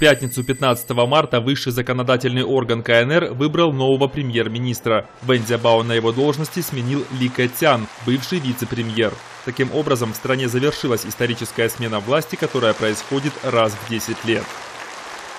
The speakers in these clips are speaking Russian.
пятницу 15 марта высший законодательный орган КНР выбрал нового премьер-министра. Вэн Цзябао на его должности сменил Ли Кэтян, бывший вице-премьер. Таким образом, в стране завершилась историческая смена власти, которая происходит раз в 10 лет.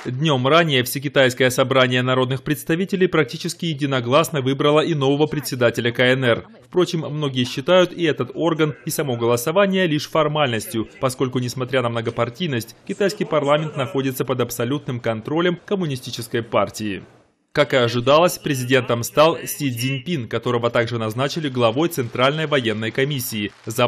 Днем ранее Всекитайское собрание народных представителей практически единогласно выбрало и нового председателя КНР. Впрочем, многие считают и этот орган, и само голосование лишь формальностью, поскольку, несмотря на многопартийность, китайский парламент находится под абсолютным контролем коммунистической партии. Как и ожидалось, президентом стал Си Цзиньпин, которого также назначили главой Центральной военной комиссии. За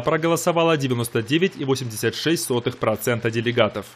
проголосовало 99,86% делегатов.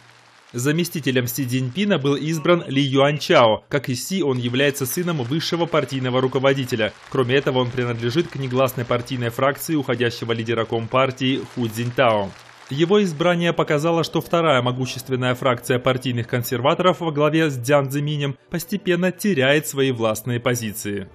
Заместителем Си Цзиньпина был избран Ли Юанчао. Как и Си, он является сыном высшего партийного руководителя. Кроме этого, он принадлежит к негласной партийной фракции уходящего лидера Компартии Ху Цзиньтао. Его избрание показало, что вторая могущественная фракция партийных консерваторов во главе с Дзян Цзиминем постепенно теряет свои властные позиции.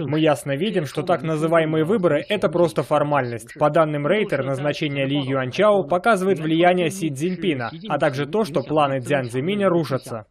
Мы ясно видим, что так называемые выборы – это просто формальность. По данным Рейтер, назначение Ли Юанчао показывает влияние Си Цзиньпина, а также то, что планы Дзян Цзиминя рушатся.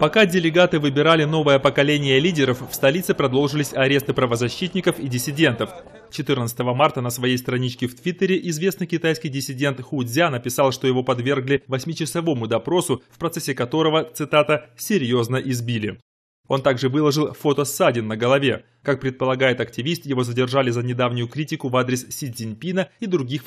Пока делегаты выбирали новое поколение лидеров, в столице продолжились аресты правозащитников и диссидентов. 14 марта на своей страничке в Твиттере известный китайский диссидент Ху Цзя написал, что его подвергли восьмичасовому допросу, в процессе которого, цитата, «серьезно избили». Он также выложил фото ссадин на голове. Как предполагает активист, его задержали за недавнюю критику в адрес Си Цзиньпина и других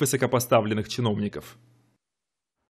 высокопоставленных чиновников.